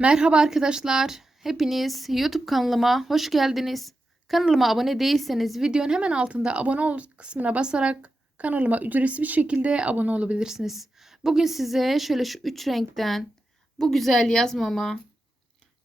Merhaba arkadaşlar. Hepiniz YouTube kanalıma hoş geldiniz. Kanalıma abone değilseniz videonun hemen altında abone ol kısmına basarak kanalıma ücretsiz bir şekilde abone olabilirsiniz. Bugün size şöyle şu üç renkten bu güzel yazmama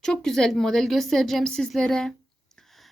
çok güzel bir model göstereceğim sizlere.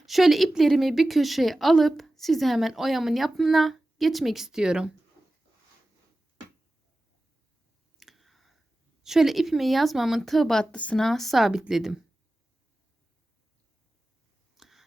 Şöyle iplerimi bir köşeye alıp size hemen oyamın yapımına geçmek istiyorum. Şöyle ipimi yazmamın tığ battısına sabitledim.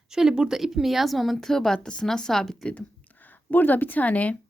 Şöyle burada ipimi yazmamın tığ battısına sabitledim. Burada bir tane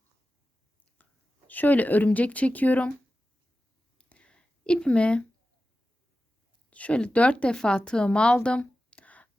şöyle örümcek çekiyorum. İpimi şöyle dört defa tığımı aldım.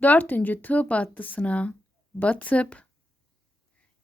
Dördüncü tığ battısına batıp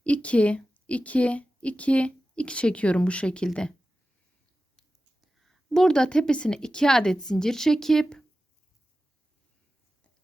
2 2 2 2 çekiyorum bu şekilde. Burada tepesine 2 adet zincir çekip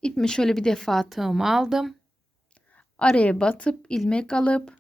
ipimi şöyle bir defa tığımı aldım. Araya batıp ilmek alıp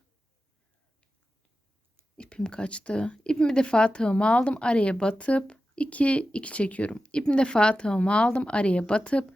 ipim kaçtı. İpimi defa tığımı aldım. Araya batıp 2 2 çekiyorum. İpimi defa tığımı aldım. Araya batıp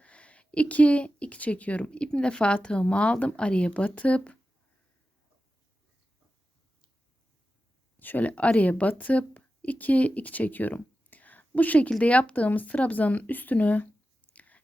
2 2 çekiyorum. İpimi defa tığımı aldım. Araya batıp şöyle araya batıp 2 2 çekiyorum. Bu şekilde yaptığımız trabzanın üstünü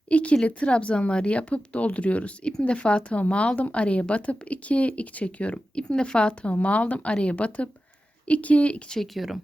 ikili trabzanları yapıp dolduruyoruz. İpimi defa tığımı aldım. Araya batıp 2 2 çekiyorum. İpimi defa tığımı aldım. Araya batıp 2 2 çekiyorum.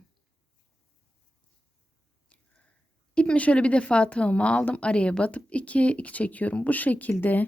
İpimi şöyle bir defa tığımı aldım. Araya batıp 2 2 çekiyorum. Bu şekilde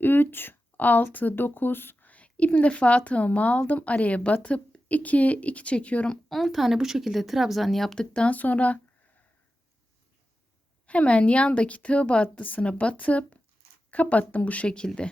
3 6 9 ipimi defa tığımı aldım. Araya batıp 2 2 çekiyorum. 10 tane bu şekilde trabzan yaptıktan sonra Hemen yandaki tığ battısına batıp kapattım bu şekilde.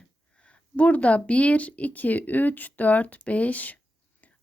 Burada 1, 2, 3, 4, 5,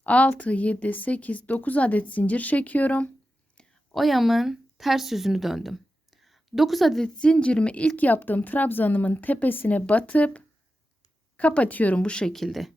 6, 7, 8, 9 adet zincir çekiyorum. Oyamın ters yüzünü döndüm. 9 adet zincirimi ilk yaptığım trabzanımın tepesine batıp kapatıyorum bu şekilde.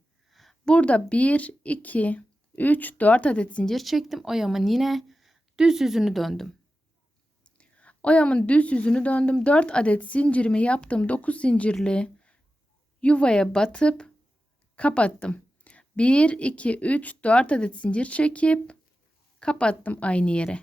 Burada 1, 2, 3, 4 adet zincir çektim. Oyamın yine düz yüzünü döndüm. Oyamın düz yüzünü döndüm. 4 adet zincirimi yaptım. 9 zincirli yuvaya batıp kapattım. 1, 2, 3, 4 adet zincir çekip kapattım aynı yere.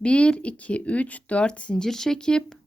1, 2, 3, 4 zincir çekip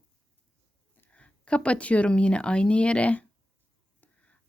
kapatıyorum yine aynı yere.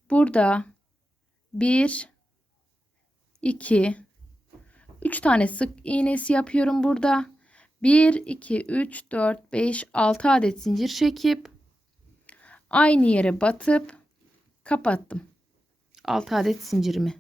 Burada 1, 2, 3 tane sık iğnesi yapıyorum burada. 1, 2, 3, 4, 5, 6 adet zincir çekip aynı yere batıp kapattım. 6 adet zincirimi.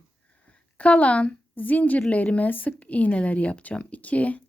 Kalan zincirlerime sık iğneler yapacağım. 2,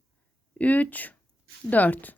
3, 4.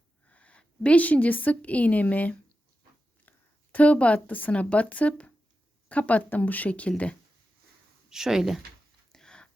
5. sık iğnemi tığ battısına batıp kapattım bu şekilde. Şöyle.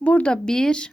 Burada 1,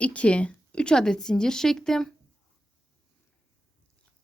2, 3 adet zincir çektim.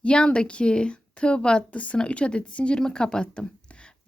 Yandaki tığ battısına 3 adet zincirimi kapattım.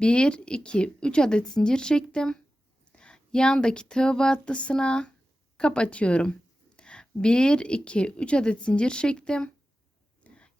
1 2 3 adet zincir çektim. Yandaki tığ battısına kapatıyorum. 1 2 3 adet zincir çektim.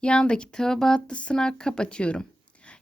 Yandaki tığ battısına kapatıyorum.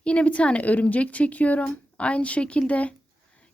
Yine bir tane örümcek çekiyorum. Aynı şekilde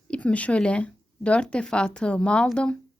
ipimi şöyle 4 defa tığımı aldım.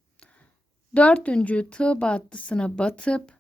Dördüncü tığ battısına batıp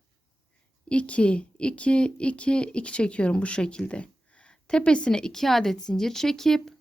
2 2 2 2 çekiyorum bu şekilde. Tepesine 2 adet zincir çekip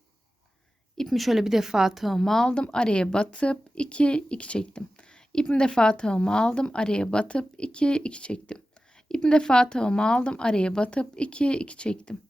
ipimi şöyle bir defa tığımı aldım. Araya batıp 2 2 çektim. İpimi defa tığımı aldım. Araya batıp 2 2 çektim. İpimi defa tığımı aldım. Araya batıp 2 2 çektim.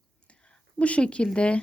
Bu şekilde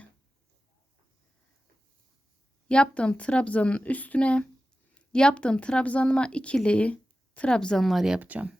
yaptığım trabzanın üstüne yaptığım trabzanıma ikili trabzanlar yapacağım.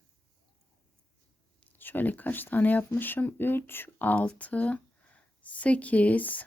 Şöyle kaç tane yapmışım? 3, 6, 8,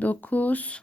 9,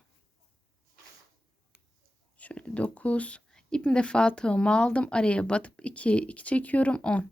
şöyle 9. İpimi defa tığımı aldım. Araya batıp 2, 2 çekiyorum. 10.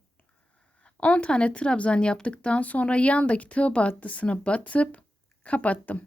10 tane trabzan yaptıktan sonra yandaki tığ battısına batıp kapattım.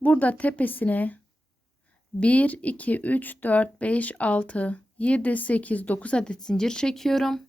Burada tepesine 1, 2, 3, 4, 5, 6, 7, 8, 9 adet zincir çekiyorum.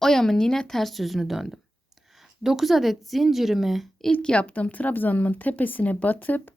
Oyamın yine ters yüzünü döndüm. 9 adet zincirimi ilk yaptığım trabzanımın tepesine batıp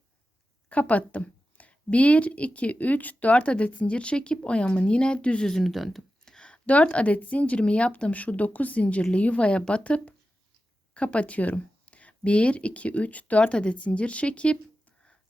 kapattım. 1 2 3 4 adet zincir çekip oyamın yine düz yüzünü döndüm. 4 adet zincirimi yaptım şu 9 zincirli yuvaya batıp kapatıyorum. 1 2 3 4 adet zincir çekip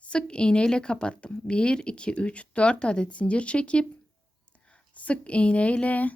sık iğne ile kapattım. 1 2 3 4 adet zincir çekip sık iğne ile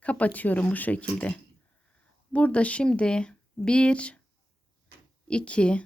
kapatıyorum bu şekilde. Burada şimdi 1 2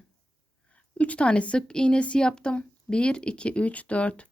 3 tane sık iğnesi yaptım. 1 2 3 4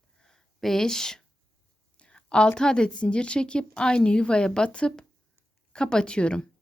5 6 adet zincir çekip aynı yuvaya batıp kapatıyorum.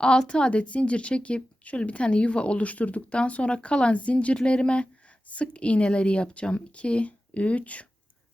6 adet zincir çekip şöyle bir tane yuva oluşturduktan sonra kalan zincirlerime sık iğneleri yapacağım. 2 3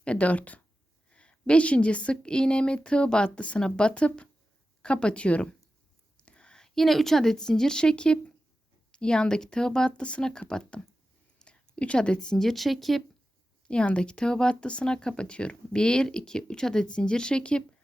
ve 4. 5. sık iğnemi tığ battısına batıp kapatıyorum. Yine 3 adet zincir çekip yandaki tığ battısına kapattım. 3 adet zincir çekip yandaki tığ battısına kapatıyorum. 1 2 3 adet zincir çekip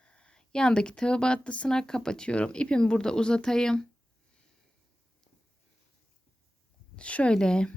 yandaki tığ battısına kapatıyorum. İpimi burada uzatayım. Şöyle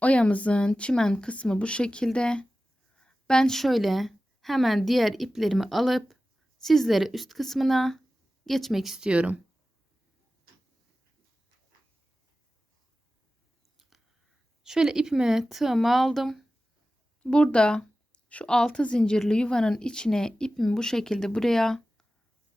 oyamızın çimen kısmı bu şekilde. Ben şöyle hemen diğer iplerimi alıp sizlere üst kısmına geçmek istiyorum. Şöyle ipimi tığımı aldım. Burada şu altı zincirli yuvanın içine ipimi bu şekilde buraya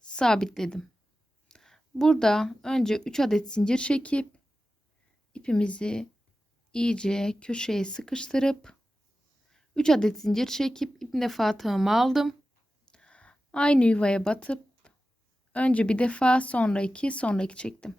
sabitledim. Burada önce 3 adet zincir çekip ipimizi iyice köşeye sıkıştırıp 3 adet zincir çekip ipin defa tığımı aldım. Aynı yuvaya batıp önce bir defa sonra iki sonra iki çektim.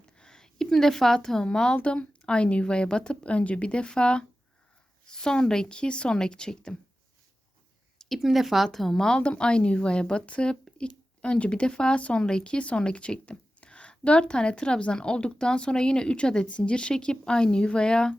İpim defa tığımı aldım. Aynı yuvaya batıp önce bir defa sonra iki sonra iki çektim. İpim defa tığımı aldım. Aynı yuvaya batıp önce bir defa sonra iki sonra iki çektim. 4 tane trabzan olduktan sonra yine 3 adet zincir çekip aynı yuvaya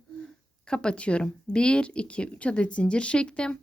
kapatıyorum. 1 2 3 adet zincir çektim.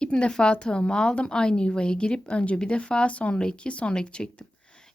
İpim defa tığımı aldım. Aynı yuvaya girip önce bir defa sonra iki sonra çektim.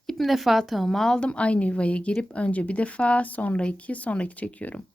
İpim defa tığımı aldım. Aynı yuvaya girip önce bir defa sonra iki sonra çekiyorum.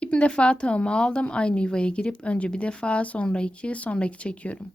İpim defa tığımı aldım. Aynı yuvaya girip önce bir defa sonra iki sonra iki çekiyorum.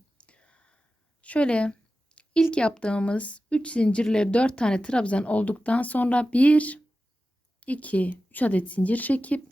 Şöyle ilk yaptığımız 3 zincirleri 4 tane trabzan olduktan sonra 1 2 3 adet zincir çekip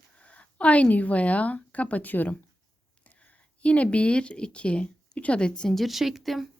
aynı yuvaya kapatıyorum. Yine 1 2 3 adet zincir çektim.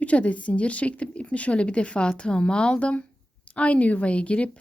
3 adet zincir çektim. İpimi şöyle bir defa tığımı aldım. Aynı yuvaya girip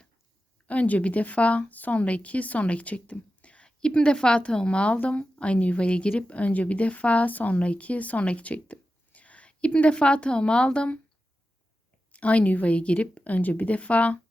önce bir defa sonra iki sonra iki çektim. İpimi defa tığımı aldım. Aynı yuvaya girip önce bir defa sonra iki sonra iki çektim. İpimi defa tığımı aldım. Aynı yuvaya girip önce bir defa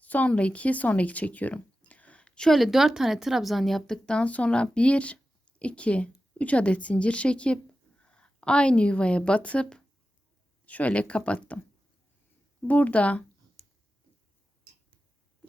sonra iki sonra iki çekiyorum. Şöyle 4 tane trabzan yaptıktan sonra 1 2 3 adet zincir çekip aynı yuvaya batıp şöyle kapattım. Burada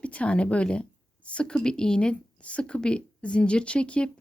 bir tane böyle sıkı bir iğne, sıkı bir zincir çekip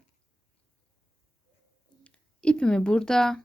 ipimi burada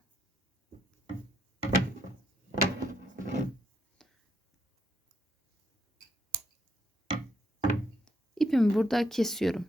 ipimi burada kesiyorum.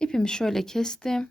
İpimi şöyle kestim.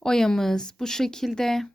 Oyamız bu şekilde.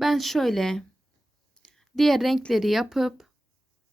Ben şöyle diğer renkleri yapıp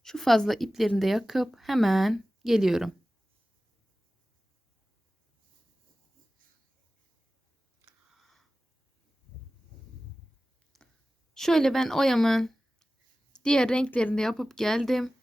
şu fazla iplerini de yakıp hemen geliyorum. Şöyle ben oyamın diğer renklerini de yapıp geldim.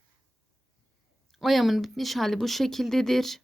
Oyamın bitmiş hali bu şekildedir.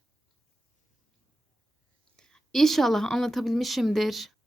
İnşallah anlatabilmişimdir.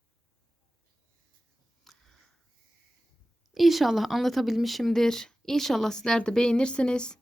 İnşallah anlatabilmişimdir. İnşallah sizler de beğenirsiniz.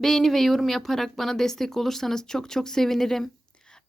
Beğeni ve yorum yaparak bana destek olursanız çok çok sevinirim.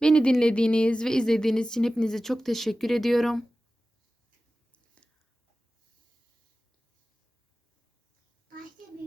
Beni dinlediğiniz ve izlediğiniz için hepinize çok teşekkür ediyorum.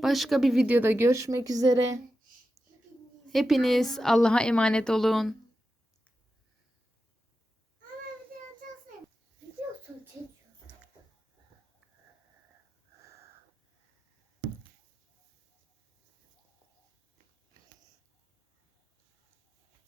Başka bir videoda görüşmek üzere. Hepiniz Allah'a emanet olun.